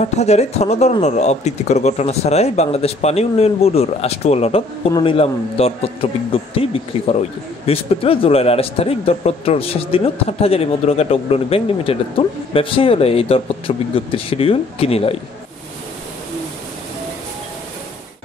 হাটহাজারে থনধৰণৰ অপ্ৰীতিকৰ ঘটনা ছাড়াই বাংলাদেশ পানি উন্নয়ন বোর্ডৰ আষ্টুৱালত পুনঃনিলাম দরপত্র বিজ্ঞপ্তি বিক্রি করা হয়েছে। বৃহস্পতিবার জুলাইয়ের আড়াইশ তারিখ দরপত্রর শেষ দিনত হাটহাজারি মধুরঘাট অগ্রণী ব্যাংক লিমিটেডের তুল ব্যবসায়ী হলে এই দরপত্র বিজ্ঞপ্তির শিডিউল কিনে লয়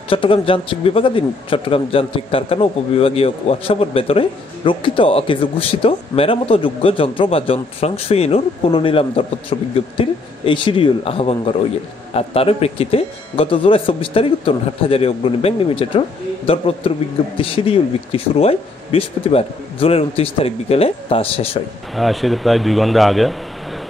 চট্টগ্রাম যান্ত্রিক বিভাগাধীন চট্টগ্রাম যান্ত্রিক কারখানা উপবিভাগীয় ওয়ার্কশপের ভেতরে রক্ষিত অকেজু ঘোষিত মেরামতযোগ্য যন্ত্র বা যন্ত্রাংশ ইনুর পুনঃনিলাম দরপত্র বিজ্ঞপ্তির এই শিডিউল আহ্বান করা হইল আর তারই প্রেক্ষিতে গত জুলাই চব্বিশ তারিখ উত্তর হাটহাজারি অগ্রণী ব্যাংক লিমিটেডের দরপত্র বিজ্ঞপ্তি শিডিউল বিক্রি শুরু হয় বৃহস্পতিবার জুলাই উনত্রিশ তারিখ বিকেলে তা শেষ হয়। হ্যাঁ সেটা প্রায় দুই ঘণ্টা আগে।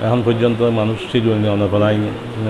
এখন পর্যন্ত মানুষ শিডিউল নিয়ে অনেক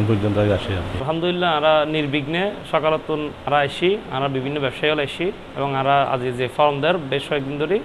পর্যন্ত আসে আলহামদুলিল্লাহ আমরা নির্বিঘ্নে সকালতন আমরা আইসি আমরা বিভিন্ন ব্যবসায়ী হল আইসি এবং আমরা আজ যে ফর্ম দেয় বেশ কয়েকদিন ধরে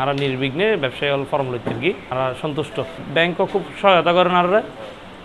আমরা নির্বিঘ্নে ব্যবসায়ী হল ফর্ম লইতে কি? আমরা সন্তুষ্ট। ব্যাংকও খুব সহায়তা করেন আর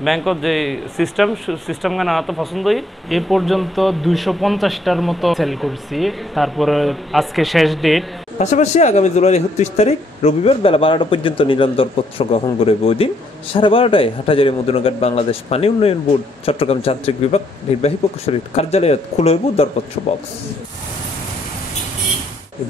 ব্যাংকর যে সিস্টেম সিস্টেম গান আমার তো পছন্দ হই এ পর্যন্ত দুইশো পঞ্চাশটার মতো সেল করছি। তারপরে আজকে শেষ ডেট পাশাপাশি আগামী জুলাই একত্রিশ তারিখ রবিবার বেলা বারোটা পর্যন্ত নিলাম পত্র গ্রহণ করে ওই দিন সাড়ে বারোটায় হাটাজারি মদুনাঘাট বাংলাদেশ পানি উন্নয়ন বোর্ড চট্টগ্রাম যান্ত্রিক বিভাগ নির্বাহী প্রকৌশলীর কার্যালয়ত খুলে হইব দরপত্র বক্স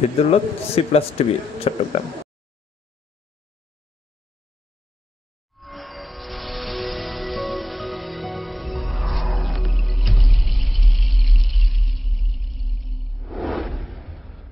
বিদ্যুল্লত সি প্লাস টিভি চট্টগ্রাম